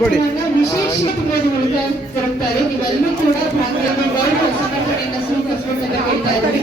ಕಾರ್ಯಕ್ರಮವನ್ನು ಜರುಗ್ತಾರೆ ನೀವೆಲ್ಲರೂ ಕೂಡ ಭಾಗಿಯಾಗಿ ಗೌರವ ಸಮರ್ಪಣೆಯನ್ನು ಸ್ವೀಕರಿಸಬೇಕಂತ ಹೇಳ್ತಾ ಇದ್ದೀವಿ.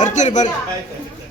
ಬರ್ತೀರಿ ಬರ್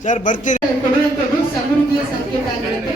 ಸರ್ ಬರ್ತೀರಿ. ಕೊಡುವಂಥದ್ದು ಸಮೃದ್ಧಿಯ ಸಂಕೇತ ಆಗಿರುತ್ತೆ.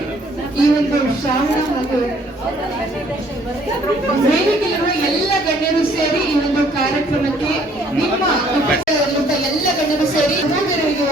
ಈ ಒಂದು ಶ್ರಾವಣ ಹಾಗೂ ವೇದಿಕೆಯಲ್ಲಿರುವ ಎಲ್ಲ ಗಣ್ಯರು ಸೇರಿ ಈ ಒಂದು ಕಾರ್ಯಕ್ರಮಕ್ಕೆ ನಿಮ್ಮ ಉಪಸ್ಥಿತರಿರುವಂತ ಎಲ್ಲ ಗಣ್ಯರು ಸೇರಿ ಮೂವರಿಗೆ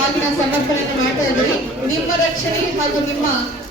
ಬಾಗಿನ ಸಮರ್ಪಣೆಯನ್ನು ಮಾಡ್ತಾ ಇದ್ದೀವಿ ನಿಮ್ಮ ರಕ್ಷಣೆ ಹಾಗೂ ನಿಮ್ಮ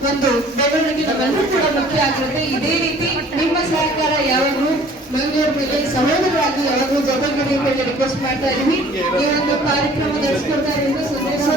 ಒಂದು ಬೆಳವಣಿಗೆ ನಮ್ಮೆಲ್ಲರೂ ಕೂಡ ಮುಖ್ಯ ಆಗಿರುತ್ತೆ. ಇದೇ ರೀತಿ ನಿಮ್ಮ ಸಹಕಾರ ಯಾವಾಗಲೂ ಮಂಗಳೂರು ಮೇಲೆ ಸಹೋದರವಾಗಿ ಯಾವಾಗಲೂ ಜೊತೆಗಿರಬೇಕು ರಿಕ್ವೆಸ್ಟ್ ಮಾಡ್ತಾ ಇದೀವಿ ಈ ಒಂದು ಕಾರ್ಯಕ್ರಮ ನಡೆಸ್ಕೊಡ್ತಾ ಇರೋದು ಸಂದೇಶ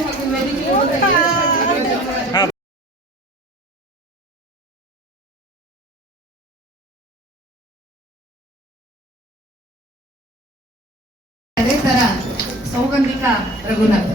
ಹಾಗೂ ವೇದಿಕೆ ಸೌಗಂಧಿಕ ರಘುನಾಥ್.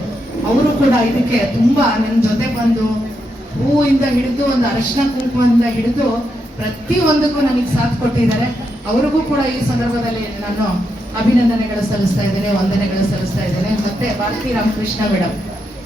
ಅವರು ಕೂಡ ಇದಕ್ಕೆ ತುಂಬಾ ನನ್ನ ಜೊತೆ ಬಂದು ಹೂವಿಂದ ಹಿಡಿದು ಒಂದು ಅರಶಿನ ಕುಂಕುಮದಿಂದ ಹಿಡಿದು ಪ್ರತಿಯೊಂದಕ್ಕೂ ನನಗೆ ಸಾಥ್ ಕೊಟ್ಟಿದ್ದಾರೆ. ಅವರಿಗೂ ಕೂಡ ಈ ಸಂದರ್ಭದಲ್ಲಿ ನಾನು ಅಭಿನಂದನೆಗಳು ಸಲ್ಲಿಸ್ತಾ ಇದ್ದೇನೆ, ವಂದನೆಗಳು ಸಲ್ಲಿಸ್ತಾ ಇದ್ದೇನೆ. ಮತ್ತೆ ಭಾರತಿ ರಾಮಕೃಷ್ಣ ಮೇಡಮ್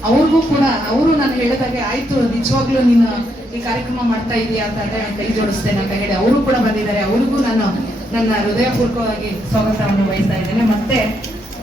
ಅವ್ರಿಗೂ ಕೂಡ ಅವರು ನಾನು ಹೇಳಿದಾಗೆ ಆಯ್ತು, ನಿಜವಾಗ್ಲೂ ನೀನು ಈ ಕಾರ್ಯಕ್ರಮ ಮಾಡ್ತಾ ಇದೀಯಾ ಅಂತ ಅಂದ್ರೆ ಕೈ ಜೋಡಿಸ್ತೇನೆ ಅಂತ ಹೇಳಿ ಅವರು ಕೂಡ ಬಂದಿದ್ದಾರೆ. ಅವ್ರಿಗೂ ನಾನು ನನ್ನ ಹೃದಯಪೂರ್ವಕವಾಗಿ ಸ್ವಾಗತವನ್ನು ವಹಿಸ್ತಾ ಇದ್ದೇನೆ. ಮತ್ತೆ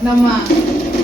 ನಮ್ಮ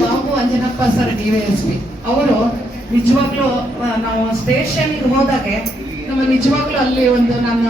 Babu Anjanappa sir D Y S P ಅವರು ನಿಜವಾಗ್ಲೂ ನಾವು ಸ್ಟೇಷನ್ಗೆ ಹೋದಾಗೆ ನಮ್ಮ ನಿಜವಾಗ್ಲೂ ಅಲ್ಲಿ ಒಂದು ನನ್ನ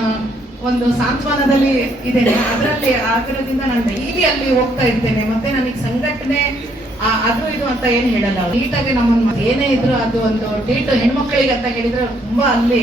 ಒಂದು ಸಾಂತ್ವನದಲ್ಲಿ ಇದ್ದೇನೆ. ಅದರಲ್ಲಿ ಆಗಿರೋದ್ರಿಂದ ನಾನು ಡೈಲಿ ಅಲ್ಲಿ ಹೋಗ್ತಾ ಇರ್ತೇನೆ. ಮತ್ತೆ ನನಗೆ ಸಂಘಟನೆ ಅದು ಇದು ಅಂತ ಏನು ಹೇಳಲ್ಲ ನೀಟಾಗಿ ನಮ್ಮ ಏನೇ ಇದ್ರು ಅದು ಒಂದು ಡೇಟ್ ಹೆಣ್ಮಕ್ಳಿಗೆ ಅಂತ ಹೇಳಿದ್ರೆ ತುಂಬಾ ಅಲ್ಲಿ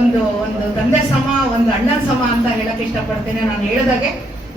ಒಂದು ಒಂದು ತಂದೆ ಸಮ, ಒಂದು ಅಣ್ಣನ ಸಮ ಅಂತ ಹೇಳಕ್ ಇಷ್ಟಪಡ್ತೇನೆ. ನಾನು ಹೇಳಿದಾಗೆ,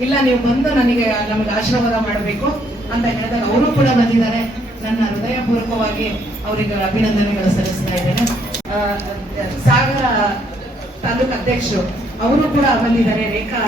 ಇಲ್ಲ, ನೀವು ಬಂದು ನನಗೆ ನಮಗೆ ಆಶೀರ್ವಾದ ಮಾಡಬೇಕು. ಅಂತ ಹೇಳಿದಾಗ ಅವರು ಕೂಡ ಬಂದಿದ್ದಾರೆ. ನನ್ನ ಹೃದಯಪೂರ್ವಕವಾಗಿ ಅವರಿಗೆ ಅಭಿನಂದನೆಗಳು ಸಲ್ಲಿಸ್ತಾ ಇದ್ದೇನೆ. ಸಾಗರ ತಾಲೂಕು ಅಧ್ಯಕ್ಷರು, ಅವರು ಕೂಡ ಬಂದಿದ್ದಾರೆ. ರೇಖಾ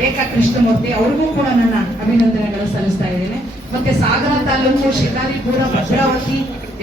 ರೇಖಾ ಕೃಷ್ಣಮೂರ್ತಿ, ಅವ್ರಿಗೂ ಕೂಡ ನನ್ನ ಅಭಿನಂದನೆಗಳು ಸಲ್ಲಿಸ್ತಾ ಇದ್ದೇನೆ. ಮತ್ತೆ ಸಾಗರ ತಾಲೂಕು ಶಿಕಾರಿಪುರ, ಭದ್ರಾವತಿ,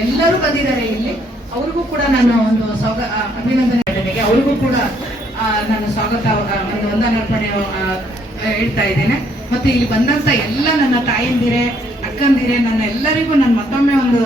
ಎಲ್ಲರೂ ಬಂದಿದ್ದಾರೆ ಇಲ್ಲಿ. ಅವ್ರಿಗೂ ಕೂಡ ನಾನು ಒಂದು ಸ್ವಾಗ ಅಭಿನಂದನೆ ಅವ್ರಿಗೂ ಕೂಡ ನಾನು ಸ್ವಾಗತ ಒಂದು ವಂದನಾರ್ಪಣೆ ಹೇಳ್ತಾ ಇದ್ದೇನೆ. ಮತ್ತೆ ಇಲ್ಲಿ ಬಂದಂತ ಎಲ್ಲ ನನ್ನ ತಾಯಂದಿರೆ, ಅಕ್ಕಂದಿರೆ, ನನ್ನ ಎಲ್ಲರಿಗೂ ನಾನು ಮತ್ತೊಮ್ಮೆ ಒಂದು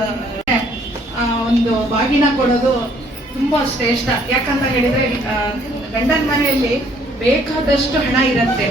ಒಂದು ಬಾಗಿನ ಕೊಡೋದು ತುಂಬಾ ಶ್ರೇಷ್ಠ. ಯಾಕಂತ ಹೇಳಿದ್ರೆ ಗಂಡನ ಮನೆಯಲ್ಲಿ ಬೇಕಾದಷ್ಟು ಹಣ ಇರುತ್ತೆ.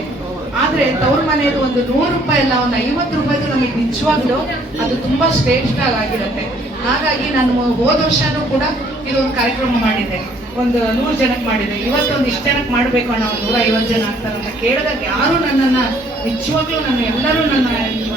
ಆದ್ರೆ ತವ್ರ ಮನೆಯದು ಒಂದು ನೂರು ರೂಪಾಯಿ ಅಲ್ಲ, ಒಂದು ಐವತ್ತು ರೂಪಾಯಿದು ನಮಗೆ ನಿಜವಾಗ್ಲು ಅದು ತುಂಬಾ ಶ್ರೇಷ್ಠ ಆಗಿರುತ್ತೆ. ಹಾಗಾಗಿ ನಾನು ಹೋದ ವರ್ಷನೂ ಕೂಡ ಇದೊಂದು ಕಾರ್ಯಕ್ರಮ ಮಾಡಿದ್ದೆ. ಒಂದು ನೂರು ಜನಕ್ಕೆ ಮಾಡಿದೆ. ಇವತ್ತೊಂದು ಇಷ್ಟು ಜನಕ್ಕೆ ಮಾಡಬೇಕು ಒಂದು ನೂರ ಐವತ್ತು ಜನ ಅಂತ ಕೇಳಿದಾಗ ಯಾರು ನನ್ನನ್ನ, ನಿಜವಾಗ್ಲೂ ನನ್ನ ಎಲ್ಲರೂ ನನ್ನ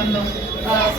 ಒಂದು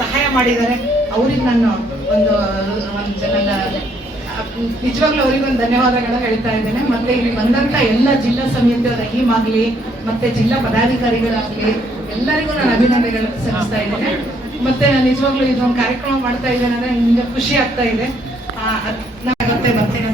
ಸಹಾಯ ಮಾಡಿದ್ದಾರೆ. ಅವ್ರಿಗೆ ನಾನು ಒಂದು ಒಂದು ನಿಜವಾಗ್ಲೂ ಅವರಿಗೊಂದು ಧನ್ಯವಾದಗಳು ಹೇಳ್ತಾ ಇದ್ದೇನೆ. ಮತ್ತೆ ಇಲ್ಲಿ ಬಂದಂತ ಎಲ್ಲ ಜಿಲ್ಲಾ ಸಮಿತಿಯ ರಹೀಮಾಗ್ಲಿ, ಮತ್ತೆ ಜಿಲ್ಲಾ ಪದಾಧಿಕಾರಿಗಳಾಗ್ಲಿ, ಎಲ್ಲರಿಗೂ ನಾನು ಅಭಿನಂದನೆಗಳು ಸಲ್ಲಿಸ್ತಾ ಇದ್ದೇನೆ. ಮತ್ತೆ ನಾನು ನಿಜವಾಗ್ಲೂ ಇದೊಂದು ಕಾರ್ಯಕ್ರಮ ಮಾಡ್ತಾ ಇದ್ದೇನೆ ಅಂದ್ರೆ ಖುಷಿ ಆಗ್ತಾ ಇದೆ. ಮತ್ತೆ ಬರ್ತೇನೆ.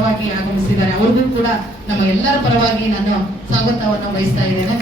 ತಡವಾಗಿ ಆಗಮಿಸಿದ್ದಾರೆ. ಅವ್ರಿಗೂ ಕೂಡ ನಮ್ಮ ಎಲ್ಲರ ಪರವಾಗಿ ನಾನು ಸ್ವಾಗತವನ್ನು ವಹಿಸ್ತಾ ಇದ್ದೇನೆ.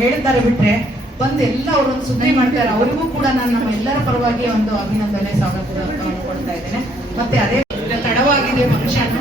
ಹೇಳಿದ್ದಾರೆ ಬಿಟ್ರೆ ಬಂದು ಎಲ್ಲ ಅವರೊಂದು ಸುದ್ದಿ ಮಾಡ್ತಾರೆ. ಅವರಿಗೂ ಕೂಡ ನಾನು ನಮ್ಮ ಎಲ್ಲರ ಪರವಾಗಿ ಒಂದು ಅಭಿನಂದನೆ ಸ್ವಾಗತವನ್ನು ಕೊಡ್ತಾ ಇದ್ದೇನೆ. ಮತ್ತೆ ಅದೇ ತಡವಾಗಿದೆ ಫಂಕ್ಷನ್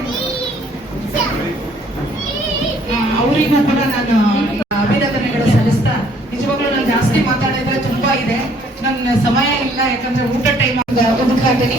ಅವರಿಗೂ ಕೂಡ ನಾನು ಅಭಿನಂದನೆಗಳು ಸಲ್ಲಿಸ್ತಾ, ನಿಜವಾಗ್ಲೂ ನಾನು ಜಾಸ್ತಿ ಮಾತಾಡಿದ್ರೆ ತುಂಬಾ ಇದೆ. ನನ್ನ ಸಮಯ ಇಲ್ಲ, ಯಾಕಂದ್ರೆ ಊಟ ಟೈಮ್ ಉದ್ಘಾಟನೆ.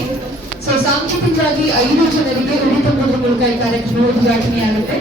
ಸೊ ಸಾಂಕೇತಿಕವಾಗಿ ಐದು ಜನರಿಗೆ ಉಳಿತ ಮೂಲ ಮೂಲಕ ಈ ಕಾರ್ಯಕ್ರಮ ಉದ್ಘಾಟನೆ ಆಗುತ್ತೆ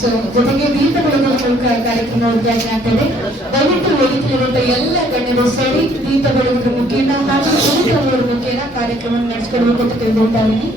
ಸೊ ಜೊತೆಗೆ ವಿವಿಧ ಬೆಳಗುವ ಮೂಲಕ ಕಾರ್ಯಕ್ರಮ ಉದ್ಘಾಟನೆ ಆಗ್ತದೆ. ದಯವಿಟ್ಟು ವೇದಿಕೆಯಲ್ಲಿರುವಂತಹ ಎಲ್ಲ ಗಣ್ಯರು ಸೇರಿ ದೀಪ ಬೆಳಗುವುದರ ಮುಖೇನ ಹಾಗೂ ಉಳಿತ ಮುಖೇನ ಕಾರ್ಯಕ್ರಮ ನಡೆಸಿಕೊಡಬೇಕು ಅಂತ ಇದ್ದೀನಿ.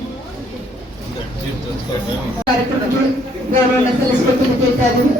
ಕಾರ್ಯಕ್ರಮಕ್ಕೆ ಗೌರವ ಸಲ್ಲಿಸಬೇಕು ಅಂತ ಕೇಳ್ತಾ ಇದ್ದೀನಿ.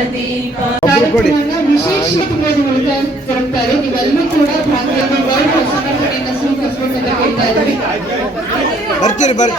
ಕೊಡಿ. ಕಾರ್ಯಕ್ರಮವನ್ನ ವಿಶೇಷ ಜರುಗ್ತಾರೆ ನೀವೆಲ್ಲರೂ ಕೂಡ ಭಾಗಿಯಾಗಿ ಗೌರವ ಸಮರ್ಪಣೆಯನ್ನು ಸ್ವೀಕರಿಸಬೇಕಂತ ಹೇಳ್ತಾ ಇದ್ದೀವಿ ಬರ್ತೀರಿ ಬರ್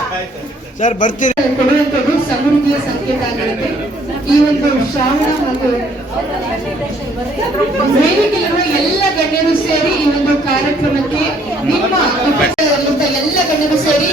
ಸರ್ ಬರ್ತೀರಿ. ಕೊಡುವಂಥದ್ದು ಸಮೃದ್ಧಿಯ ಸಂಕೇತ ಆಗಿರುತ್ತೆ ಈ ಒಂದು ಶ್ರಾವಣ ಹಾಗೂ ವೇದಿಕೆಯಲ್ಲಿರುವ ಎಲ್ಲ ಗಣ್ಯರು ಸೇರಿ ಈ ಒಂದು ಕಾರ್ಯಕ್ರಮಕ್ಕೆ ನಿಮ್ಮ ಎಲ್ಲ ಗಣ್ಯರು ಸೇರಿ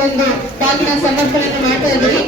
ಒಂದು ಪಾಲಿನ ಸಮರ್ಪಣೆ ಮಾಡ್ತಾ ಇದ್ದೀವಿ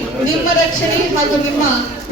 ಹಾಗೂ ನಿಮ್ಮ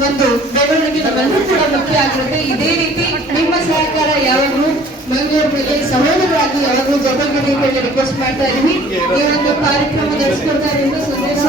ಒಂದು ಬೆಳವಣಿಗೆ ನಮ್ಮೆಲ್ಲರೂ ಕೂಡ ಮುಖ್ಯ ಆಗಿರುತ್ತೆ. ಇದೇ ರೀತಿ ನಿಮ್ಮ ಸಹಕಾರ ಯಾವಾಗಲೂ ಮಂಗಳೂರು ಮೇಲೆ ಸಹೋದರರಾಗಿ ಯಾವಾಗಲೂ ಜೊತೆಗಿಡಿ ಅಂತ ರಿಕ್ವೆಸ್ಟ್ ಮಾಡ್ತಾ ಇದೀವಿ ಈ ಒಂದು ಕಾರ್ಯಕ್ರಮ ನಡೆಸ್ಕೊಡ್ತಾ ಇರೋದು ಸಂದೇಶ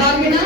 ಬಾಗಿನ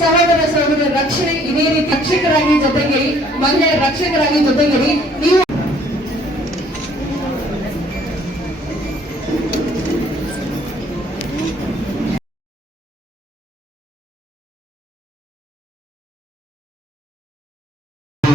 ಸಹೋದರ ಸಹೋದರ ರಕ್ಷಣೆ ಇದೇ ರೀತಿ ರಕ್ಷಕರಾಗಿ ಜೊತೆಗಿರಿ ಮಹಿಳೆಯ ರಕ್ಷಕರಾಗಿ ಜೊತೆಗಿರಿ ನೀವು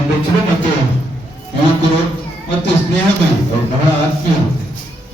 ಅಧ್ಯಕ್ಷರು ಮತ್ತು ಯುವಕರು ಮತ್ತು ಸ್ನೇಹಮಯಿ, ಅವರು ಬಹಳ ಆತ್ಮೀಯರು.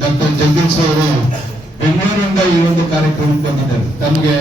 ಡಾಕ್ಟರ್ ಜಗದೀಶ್ ಅವರು ಬೆಂಗಳೂರಿನಿಂದ ಈ ಒಂದು ಕಾರ್ಯಕ್ರಮಕ್ಕೆ ಬಂದಿದ್ದಾರೆ. ತಮಗೆ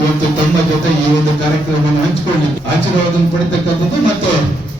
ಇವತ್ತು ತಮ್ಮ ಜೊತೆ ಈ ಒಂದು ಕಾರ್ಯಕ್ರಮವನ್ನು ಹಂಚಿಕೊಳ್ಳಿ ಆಶೀರ್ವಾದ ಪಡಿತಕ್ಕಂಥದ್ದು ಮತ್ತು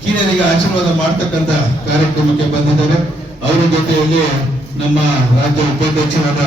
ಕಿರಿಯರಿಗೆ ಆಶೀರ್ವಾದ ಮಾಡ್ತಕ್ಕಂಥ ಕಾರ್ಯಕ್ರಮಕ್ಕೆ ಬಂದಿದ್ದಾರೆ. ಅವರ ಜೊತೆಯಲ್ಲಿ ನಮ್ಮ ರಾಜ್ಯ ಉಪಾಧ್ಯಕ್ಷರಾದ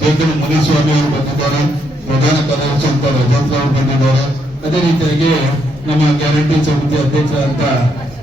ಬೇಕನ ಮುನಿಸ್ವಾಮಿ ಅವರು ಬಂದಿದ್ದಾರೆ. ಪ್ರಧಾನ ಕಾರ್ಯದರ್ಶಿ ಅಂತ ಬಂದಿದ್ದಾರೆ. ಅದೇ ರೀತಿಯಾಗಿ ನಮ್ಮ ಗ್ಯಾರಂಟಿ ಸಮಿತಿ ಅಧ್ಯಕ್ಷರಾದಂತ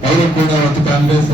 ಅವರು ಕೂಡ ಅವತ್ತು ಕಾಂಗ್ರೆಸ್,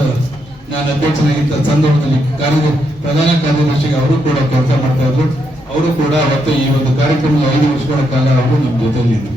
ನಾನು ಅಧ್ಯಕ್ಷನಾಗಿದ್ದ ಸಂದರ್ಭದಲ್ಲಿ ಕಾರ್ಯ, ಪ್ರಧಾನ ಕಾರ್ಯದರ್ಶಿಗೆ ಅವರು ಕೂಡ ಕೆಲಸ ಮಾಡ್ತಾ ಇದ್ರು. ಅವರು ಕೂಡ ಅವತ್ತು ಈ ಒಂದು ಕಾರ್ಯಕ್ರಮದ ಐದು ವರ್ಷಗಳ ಕಾಲ ಅವರು ನಮ್ಮ ಜೊತೆಯಲ್ಲಿದ್ದರು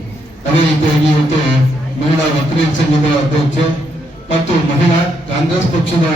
ಅದೇ ರೀತಿಯಾಗಿ ಇವತ್ತು ಮಹಿಳಾ ವಕೀಲರ ಸಂಘದ ಅಧ್ಯಕ್ಷ ಮತ್ತು ಮಹಿಳಾ ಕಾಂಗ್ರೆಸ್ ಪಕ್ಷದ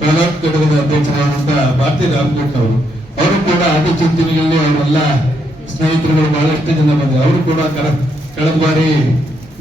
ಪ್ರಧಾನ ಘಟಕದ ಅಧ್ಯಕ್ಷರಾದಂತಹ ಭಾರತಿ ರಾಮಕೃಷ್ಣ ಅವರು. ಅವರು ಕೂಡ ಆದಿ ಚಿಂತನೆಗಳಲ್ಲಿ ಅವರೆಲ್ಲ ಸ್ನೇಹಿತರುಗಳು ಬಹಳಷ್ಟು ಜನ ಬಂದರು. ಅವರು ಕೂಡ ಕಳೆದ ಬಾರಿ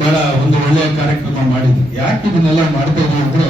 ಬಹಳ ಒಂದು ಒಳ್ಳೆಯ ಕಾರ್ಯಕ್ರಮ ಮಾಡಿದ್ರು. ಯಾಕೆ ಇದನ್ನೆಲ್ಲ ಮಾಡ್ತಾ ಇದ್ವಿ ಅಂದ್ರೆ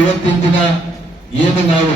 ಇವತ್ತಿನ ದಿನ ಏನು ನಾವು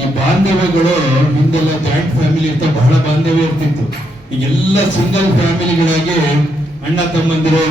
ಈ ಬಾಂಧವ್ಯಗಳು ಹಿಂದೆಲ್ಲ ಜಾಯಿಂಟ್ ಫ್ಯಾಮಿಲಿ ಅಂತ ಬಹಳ ಬಾಂಧವ್ಯ ಇರ್ತಿತ್ತು. ಈಗೆಲ್ಲ ಸಿಂಗಲ್ ಫ್ಯಾಮಿಲಿಗಳಾಗಿ ಅಣ್ಣ ತಮ್ಮಂದಿರು,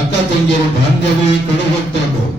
ಅಕ್ಕ ತಂಗಿಯರು ಬಾಂಧವ್ಯ ಕಡೆ ಹೋಗ್ತಾ ಇದ್ದವು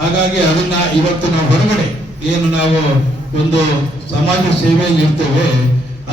ಹಾಗಾಗಿ ಅದನ್ನ ಇವತ್ತು ನಾವು ಹೊರಗಡೆ ಏನು ನಾವು ಒಂದು ಸಮಾಜ ಸೇವೆಯಲ್ಲಿ ಇರ್ತೇವೆ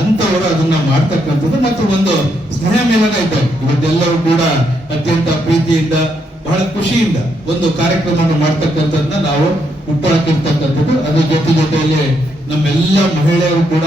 ಅಂತವರು ಅದನ್ನ ಮಾಡ್ತಕ್ಕಂಥದ್ದು ಮತ್ತು ಒಂದು ಸ್ನೇಹ ಮೇಲನ ಇದ್ದಾರೆ ಇವತ್ತೆಲ್ಲರೂ ಕೂಡ ಅತ್ಯಂತ ಪ್ರೀತಿಯಿಂದ, ಬಹಳ ಖುಷಿಯಿಂದ ಒಂದು ಕಾರ್ಯಕ್ರಮವನ್ನು ಮಾಡ್ತಕ್ಕಂಥದ್ದನ್ನ ನಾವು ಹುಟ್ಟು ಹಾಕಿರ್ತಕ್ಕಂಥದ್ದು ಅದ್ರ ಜೊತೆ ಜೊತೆಯಲ್ಲಿ ನಮ್ಮೆಲ್ಲ ಮಹಿಳೆಯರು ಕೂಡ